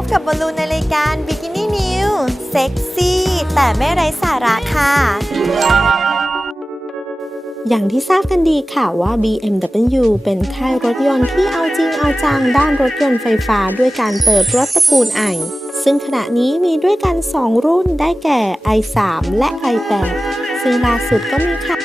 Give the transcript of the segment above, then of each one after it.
บกับบอลลูนในรายการบิกินี่นิวเซ็กซี่ แต่ไม่ไร้สาระค่ะ อย่างที่ทราบกันดีค่ะว่า BMW เป็นค่ายรถยนต์ที่เอาจริงเอาจังด้านรถยนต์ไฟฟ้าด้วยการเปิดรถตระกูลไอ ซึ่งขณะนี้มีด้วยกัน 2 รุ่นได้แก่ i3 และ i8 ซึ่งล่าสุดก็มีค่ะ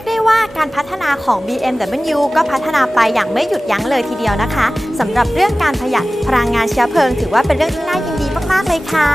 ยกได้ว่าการพัฒนาของ BMW ก็พัฒนาไปอย่างไม่หยุดยั้งเลยทีเดียวนะคะสำหรับเรื่องการประหยัดพลังงานเชื้อเพลิง ถือว่าเป็นเรื่องที่น่ายินดีมากๆเลยค่ะ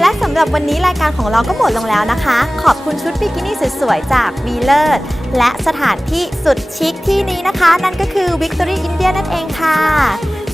และสำหรับวันนี้รายการของเราก็หมดลงแล้วนะคะ ขอบคุณชุดบิกินี่สวยๆจาก v ีเลอร์และสถานที่สุดชิคที่นี้นะคะ นั่นก็คือ Victory India นั่นเองค่ะ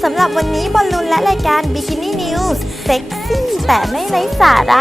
สำหรับวันนี้บอลลูนและรายการ Bikini News เซ็กซี่แต่ไม่ไร้สาระ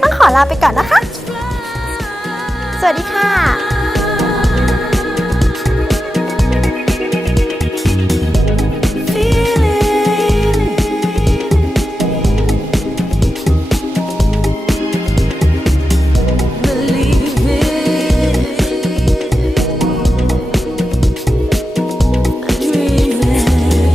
ต้องขอลาไปก่อนนะคะ วัสดีค่ะ